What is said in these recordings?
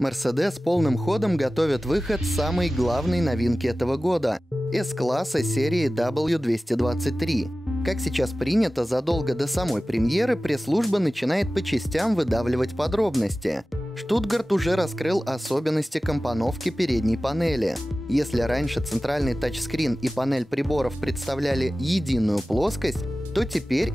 Mercedes полным ходом готовит выход самой главной новинки этого года – S-класса серии W223. Как сейчас принято, задолго до самой премьеры пресс-служба начинает по частям выдавливать подробности. Штутгарт уже раскрыл особенности компоновки передней панели. Если раньше центральный тачскрин и панель приборов представляли единую плоскость, то теперь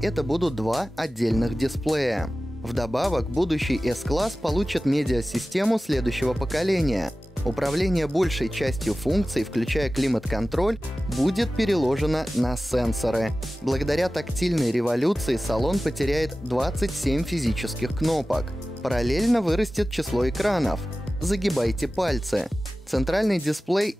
это будут два отдельных дисплея. Вдобавок, будущий S-класс получит медиасистему следующего поколения. Управление большей частью функций, включая климат-контроль, будет переложено на сенсоры. Благодаря тактильной революции салон потеряет 27 физических кнопок. Параллельно вырастет число экранов. Загибайте пальцы. Центральный дисплей —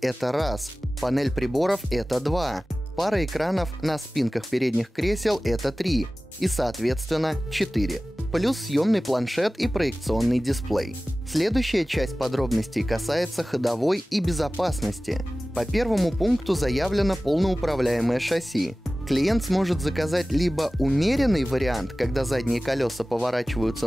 это раз, панель приборов — это два, пара экранов на спинках передних кресел — это три, и, соответственно, 4 плюс съемный планшет и проекционный дисплей. Следующая часть подробностей касается ходовой и безопасности. По первому пункту заявлено полноуправляемое шасси. Клиент сможет заказать либо умеренный вариант, когда задние колеса поворачиваются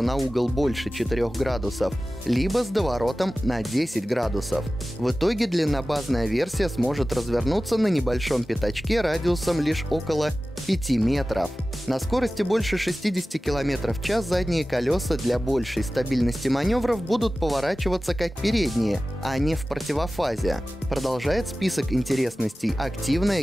на угол больше 4 градусов, либо с доворотом на 10 градусов. В итоге длиннобазная версия сможет развернуться на небольшом пятачке радиусом лишь около 5 метров. На скорости больше 60 км в час задние колеса для большей стабильности маневров будут поворачиваться как передние, а не в противофазе. Продолжает список интересностей активная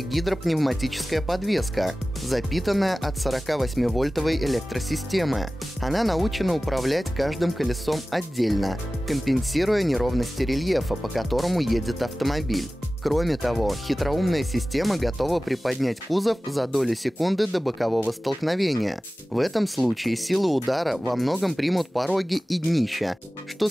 гидропневматическая подвеска, запитанная от 48-вольтовой электросистемы. Она научена управлять каждым колесом отдельно, компенсируя неровности рельефа, по которому едет автомобиль. Кроме того, хитроумная система готова приподнять кузов за долю секунды до бокового столкновения. В этом случае силы удара во многом примут пороги и днища, что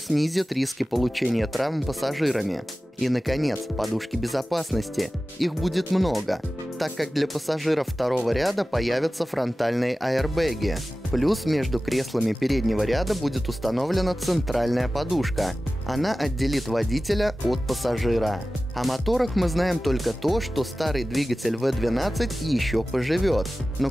снизит риски получения травм пассажирами. И, наконец, подушки безопасности. Их будет много, так как для пассажиров второго ряда появятся фронтальные аэрбэги. Плюс между креслами переднего ряда будет установлена центральная подушка. Она отделит водителя от пассажира. О моторах мы знаем только то, что старый двигатель V12 еще поживет, но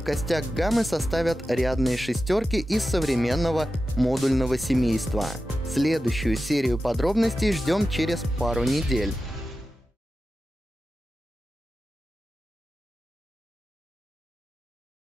костяк гаммы составят рядные шестерки из современного модульного семейства. Следующую серию подробностей ждем через пару недель.